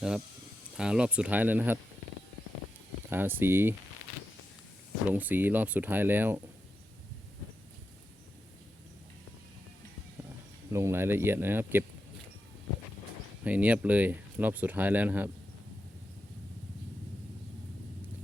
นะครับทารอบสุดท้ายแล้วนะครับ ทาสี ลงสีรอบสุดท้ายแล้ว ลงรายละเอียดนะครับ เก็บให้เนียบเลยรอบสุดท้ายแล้วนะครับ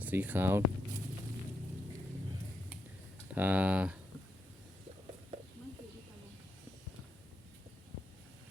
สีขาว ทา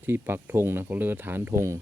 ที่ปักธงนะเขาเรียกว่าฐานธงอ่า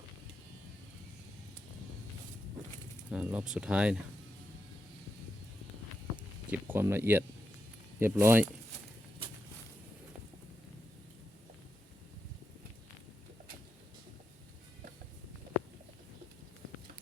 รอบสุดท้ายนะเก็บความละเอียดเรียบร้อย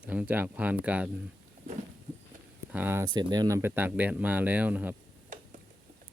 หลังจากผ่านการทาเสร็จแล้วนำไปตากแดดมาแล้วนะครับ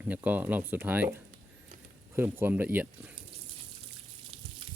แล้วก็รอบสุดท้ายเพิ่มความละเอียด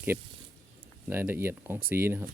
เก็บรายละเอียดของสีนะครับ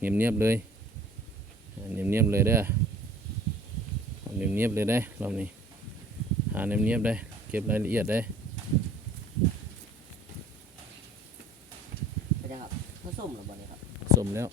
เนียบเนียบๆเลยเนียบเนียบๆเลยเด้อเอาเนียบเนียบๆเลยได้รอบนี้หาเนียบเนียบๆได้เก็บรายละเอียดได้ไปยังครับผสมหรือเปล่าเนี่ยครับสมแล้ว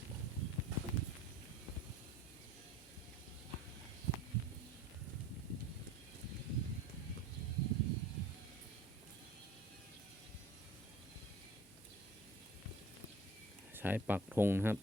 ใช้ปักธงนะครับ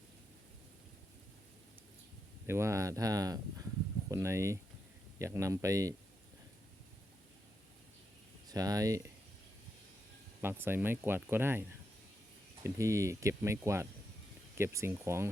หรือว่าถ้าคนไหนอยากนำไป ใช้ปักใส่ไม้กวาดก็ได้นะเป็นที่เก็บไม้กวาด เก็บสิ่งของ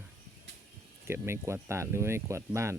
เก็บไม้กวาดตาดหรือไม้กวาดบ้าน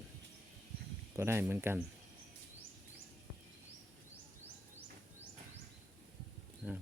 ก็ได้เหมือนกัน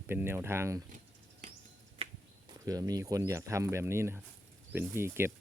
เป็นแนวทาง เผื่อมีคนอยากทำแบบนี้นะครับ เป็นที่เก็บ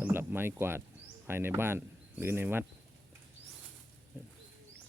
สำหรับไม้กวาด ภายในบ้านหรือในวัด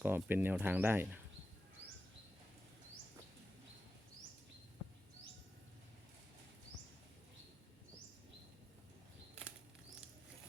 ก็เป็นแนวทางได้นะ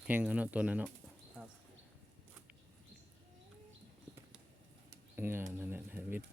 แห้งแล้วเนาะตัวนั้นเนาะครับงานนั่นแหละให้วิทย์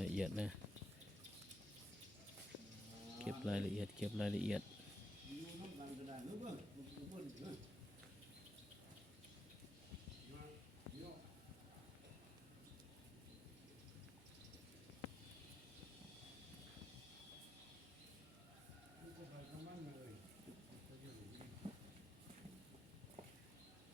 ละเอียดนะ เก็บรายละเอียด เก็บรายละเอียด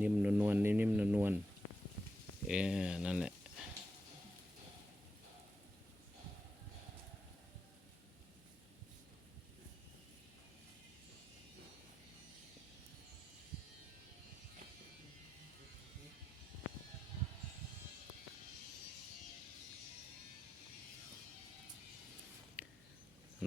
นิ่มๆนวลๆนิ่มๆนวลๆเออนั่นแหละ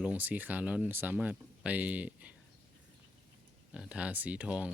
ลงสีขาวแล้วสามารถไปทาสีทอง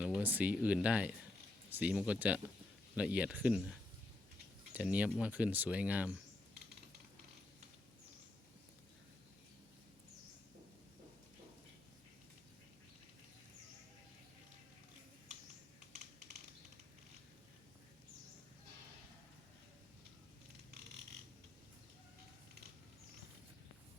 หรือว่าสีอื่นได้ สีมันก็จะละเอียดขึ้น จะเนียบมากขึ้นสวยงาม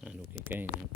อ่าดูใกล้ๆนะครับ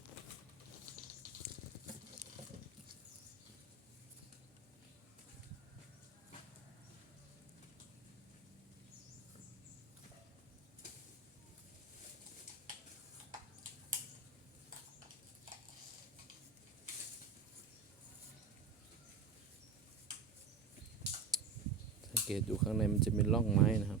เกตอยู่ข้างในมันจะเป็นร่องไม้นะครับ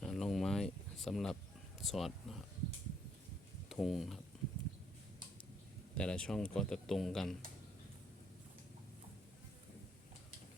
อ่าร่องไม้สำหรับสอดนะครับธงครับแต่ละช่องก็จะตรงกัน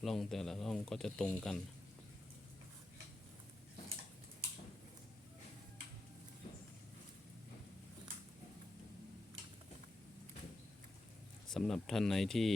ร่องแต่ละร่องก็จะตรงกันสำหรับท่านไหนที่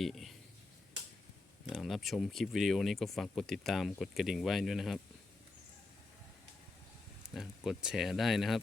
รับชมคลิปวิดีโอนี้ก็ฝากกดติดตามกดกระดิ่งไว้ด้วยนะครับนะกดแชร์ได้นะครับ